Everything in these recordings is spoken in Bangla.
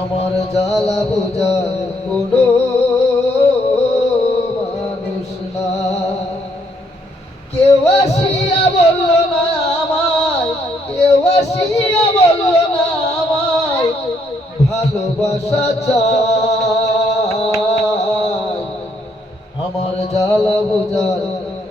আমার জ্বালা বুঝার কোনো মানুষ না। কেউ আসিয়া বলল না আমায়, কেউ আসিয়া বলল না আমায়, ভালোবাসা চাই। আমার জ্বালা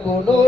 কোনো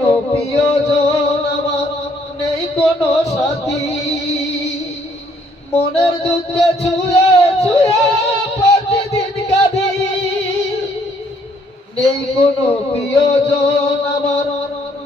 কোনো প্রিয়জন আমার নেই কোনো সাথী। মনের দুঃখে ছুঁয়ে ছুঁয়ে প্রতিদিন কাঁদি। নেই কোনো প্রিয়জন আমার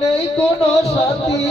নেই কোনো সাথী।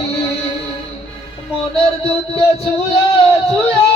মনের দুঃখে ছুঁয়ে ছুঁয়ে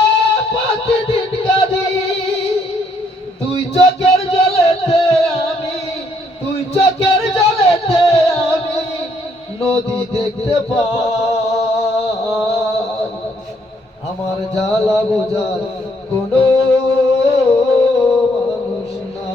প্রতিদিন কাঁদি। তুই চোখের জলেতে আমি তুই চোখের নদী দেখতে আমার জ্বালা বোঝার কোনো মানুষ না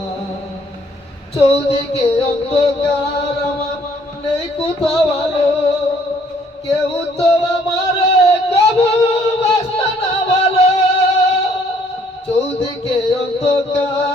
চৌদিকে অন্ধকার আমার নেই কোথাও আলো, কেউ তো আমার কবু বাসনা ভালো। চৌদিকে অন্ধকার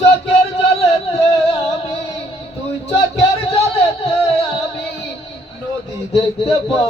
চোখের জলেতে আমি, তুই চোখের জলেতে আমি নদী দেখতে পাই।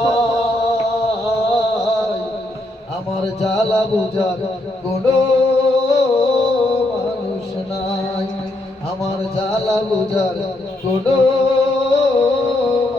আমার জ্বালা বুঝার কোনো মানুষ নাই। আমার জ্বালা বুঝার কোনো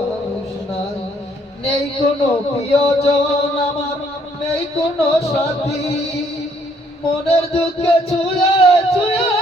মানুষ নাই। নেই কোনো প্রিয়জন আমার, নেই কোনো সাথী। মনের দুঃখে ছুঁয়ে ছুঁয়ে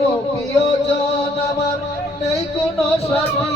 কোনো প্রিয়জন আমার নেই কোনো সাথী।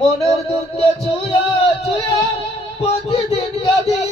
মনের দুঃখে ছুঁয়ে ছুঁয়ে প্রতিদিন কাঁদি।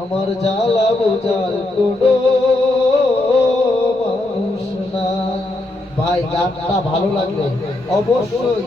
আমার জ্বালা বোঝার কোনো না ভাই, গানটা ভালো লাগলে অবশ্যই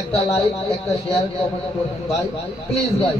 একটা লাইক একটা শেয়ার কমেন্ট করবেন। ভাই প্লিজ ভাই,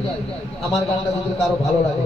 আমার গানটা যদি কারও ভালো লাগে